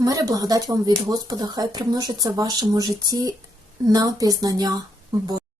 Мир і благодать вам від Господа, хай примножиться в вашому житті на пізнання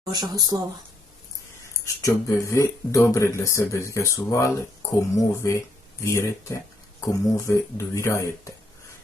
Божого Слова. щоб ви добре для себе з'ясували, кому ви вірите, кому ви довіряєте.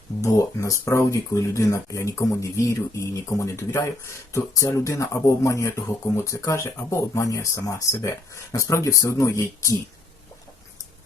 Бо насправді, коли людина я нікому не вірю і нікому не довіряю, то ця людина або обманює того, кому це каже, або обманює сама себе. Насправді все одно є ті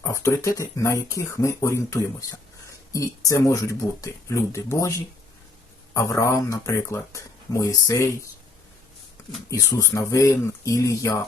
авторитети, на яких ми орієнтуємося. І це можуть бути люди Божі, Авраам, наприклад, Моїсей, Ісус Навин, Ілія,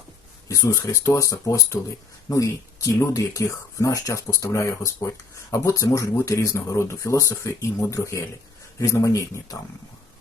Ісус Христос, апостоли, ну і ті люди, яких в наш час поставляє Господь. Або це можуть бути різного роду філософи і мудрогелі, різноманітні там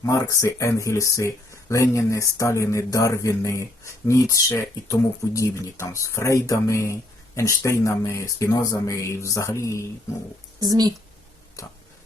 Маркси, Енгельси, Леніни, Сталіни, Дарвіни, Ніцше і тому подібні, там з Фрейдами, Ейнштейнами, Спінозами і взагалі, ну, ЗМІ.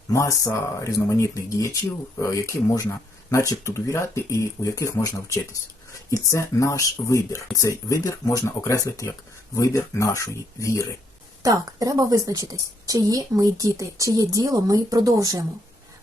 Маса різноманітних діячів, е, яким можна начебто довіряти і у яких можна вчитися. І це наш вибір. І цей вибір можна окреслити як вибір нашої віри. Так, треба визначитись, чиї ми діти, чиє діло ми продовжуємо.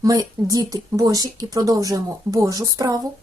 Ми діти Божі і продовжуємо Божу справу,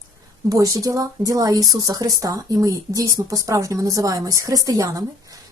Божі діла, діла Ісуса Христа, і ми дійсно по-справжньому називаємось християнами,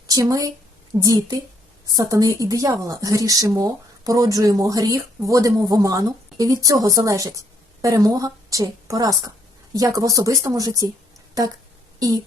чи ми діти сатани і диявола, грішимо, породжуємо гріх, вводимо в оману, і від цього залежить перемога чи поразка, як в особистому житті, так і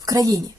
в країні.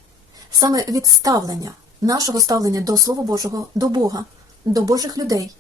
Саме від ставлення, нашого ставлення до Слова Божого, до Бога, до Божих людей,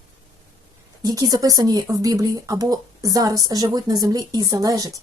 які записані в Біблії або зараз живуть на землі, і залежить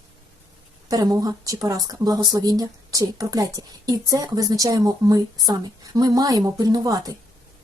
перемога чи поразка, благословіння чи прокляття. І це визначаємо ми самі. Ми маємо пильнувати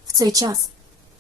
в цей час,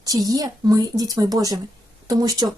чи є ми дітьми Божими. Тому що,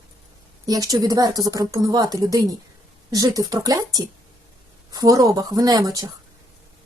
якщо відверто запропонувати людині жити в проклятті, в хворобах, в немочах,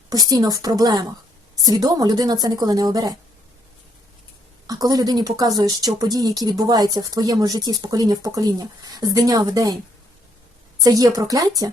постійно в проблемах, свідомо людина це ніколи не обере. А коли людині показуєш, що події, які відбуваються в твоєму житті з покоління в покоління, з дня в день, це є прокляття,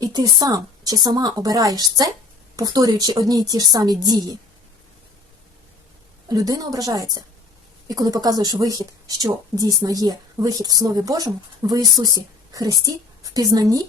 і ти сам чи сама обираєш це, повторюючи одні й ті ж самі дії, людина ображається. І коли показуєш вихід, що дійсно є вихід в Слові Божому, в Ісусі Христі, в пізнанні,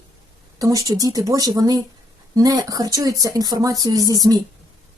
тому що діти Божі вони не харчуються інформацією зі ЗМІ,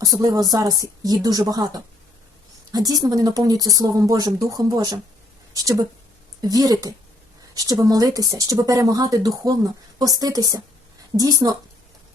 особливо зараз її дуже багато. А дійсно вони наповнюються Словом Божим, Духом Божим, щоб вірити, щоб молитися, щоб перемагати духовно, поститися, дійсно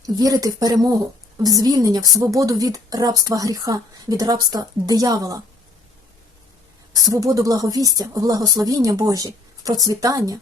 вірити в перемогу, в звільнення, в свободу від рабства гріха, від рабства диявола, свободу благовістя, в благословіння Божі, в процвітання.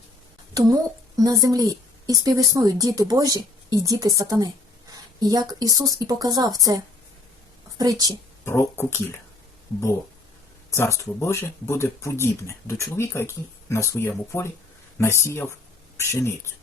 Тому на землі і співіснують діти Божі і діти сатани. І як Ісус і показав це в притчі. Про кукіль. Бо царство Боже буде подібне до чоловіка, який на своєму полі насіяв пшеницю.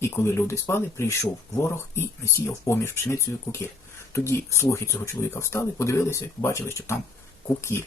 І коли люди спали, прийшов ворог і насіяв поміж пшеницею кукіль. Тоді слуги цього чоловіка встали, подивилися, побачили, що там кукіль.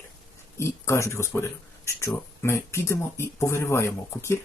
І кажуть господарю, що ми підемо і повириваємо кукіль.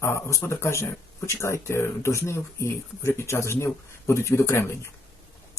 А господар каже: почекайте до жнив, і вже під час жнив будуть відокремлені.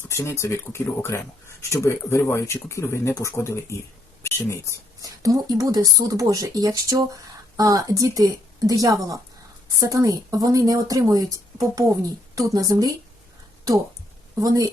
Пшениця від кукілю окремо, щоб вириваючи кукіль, ви не пошкодили і пшениці. Тому і буде суд Божий. І якщо а, діти диявола, сатани, вони не отримують по повній тут на землі, то вони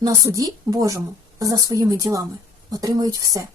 на суді Божому за своїми ділами отримують все.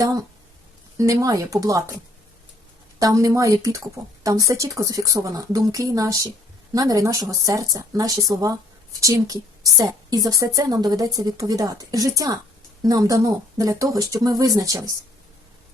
Там немає поблату, там немає підкупу, там все чітко зафіксовано. Думки наші, наміри нашого серця, наші слова, вчинки, все. І за все це нам доведеться відповідати. Життя нам дано для того, щоб ми визначились,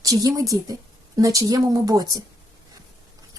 чиї ми діти, на чиєму ми боці.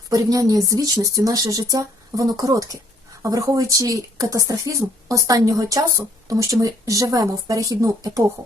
В порівнянні з вічністю наше життя воно коротке. А враховуючи катастрофізм останнього часу, тому що ми живемо в перехідну епоху,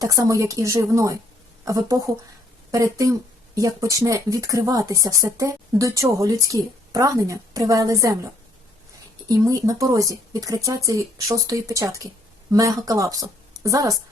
так само як і жив Ной, в епоху перед тим, як почне відкриватися все те, до чого людські прагнення привели землю. І ми на порозі відкриття цієї шостої печатки мегаколапсу. Зараз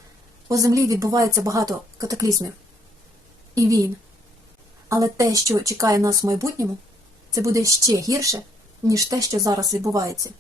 по землі відбувається багато катаклізмів і війн. Але те, що чекає нас в майбутньому, це буде ще гірше, ніж те, що зараз відбувається.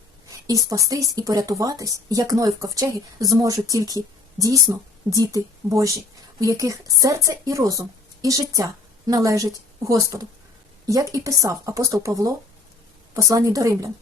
І спастись, і порятуватись, як Ной в ковчегі, зможуть тільки дійсно діти Божі, у яких серце і розум, і життя належить Господу, як і писав апостол Павло в посланні до римлян.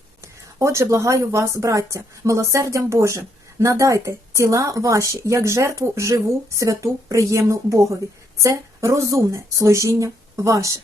Отже, благаю вас, браття, милосердям Божим, надайте тіла ваші як жертву живу, святу, приємну Богові. Це розумне служіння ваше.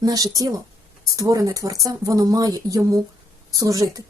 Наше тіло, створене Творцем, воно має йому служити.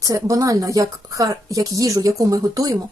Це банально, як, як їжу, яку ми готуємо,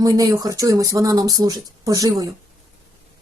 ми нею харчуємось, вона нам служить поживою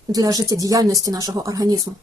для життєдіяльності нашого організму.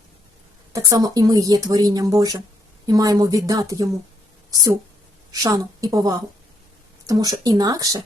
Так само і ми є творінням Божим і маємо віддати йому всю шану і повагу. Тому що інакше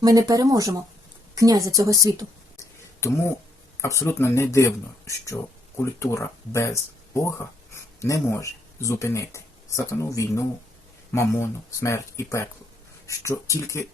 ми не переможемо князя цього світу. Тому абсолютно не дивно, що культура без Бога не може зупинити сатану, війну, мамону, смерть і пекло. Що тільки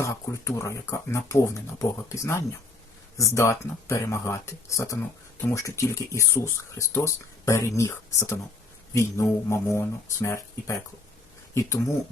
та культура, яка наповнена Богопізнанням, здатна перемагати сатану, тому що тільки Ісус Христос переміг сатану, війну, мамону, смерть і пекло. І тому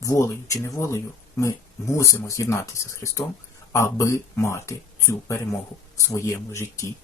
волею чи неволею ми мусимо з'єднатися з Христом, аби мати цю перемогу в своєму житті,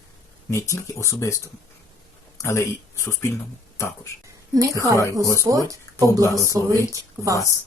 не тільки особистому, але і в суспільному також. Нехай Господь поблагословить вас.